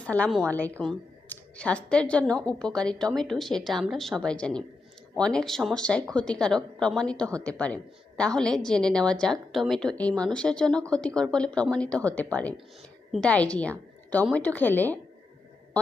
আসসালামু আলাইকুম। স্বাস্থ্যের জন্য উপকারী টমেটো সেটা আমরা সবাই জানি। অনেক সমস্যায় ক্ষতিকারক প্রমাণিত হতে পারে। তাহলে জেনে নেওয়া যাক টমেটো এই মানুষের জন্য ক্ষতিকর বলে প্রমাণিত হতে পারে। ডায়রিয়া। টমেটো খেলে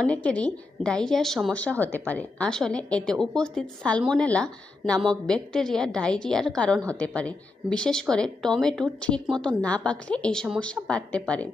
অনেকেরই ডায়রিয়ার সমস্যা হতে পারে। আসলে এতে উপস্থিত সালমোনেলা নামক ব্যাকটেরিয়া ডায়রিয়ার কারণ হতে পারে। বিশেষ করে টমেটো ঠিকমতো না পাকলে এই সমস্যা বাড়তে পারে।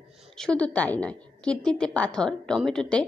শুধু তাই নয়, কিডনিতে পাথর টমেটোতে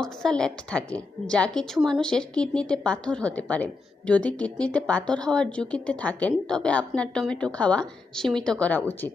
অক্সালেট থাকে, যা কিছু মানুষের কিডনিতে পাথর হতে পারে। যদি কিডনিতে পাথর হওয়ার ঝুঁকিতে থাকেন, তবে আপনার টমেটো খাওয়া সীমিত করা উচিত।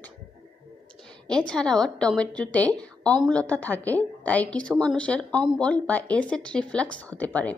এছাড়াও টমেটোতে অম্লতা থাকে, তাই কিছু মানুষের অম্বল বা অ্যাসিড রিফ্লাক্স হতে পারে।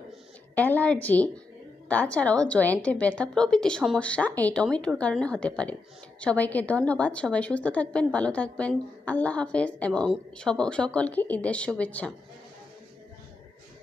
অ্যালার্জি, তাছাড়াও জয়েন্টে ব্যথা, প্রভৃতি সমস্যা এই টমেটোর কারণে হতে পারে। সবাইকে ধন্যবাদ, সবাই সুস্থ থাকবেন, ভালো থাকবেন, আল্লাহ হাফেজ এবং সব, সকলকে ঈদের শুভেচ্ছা।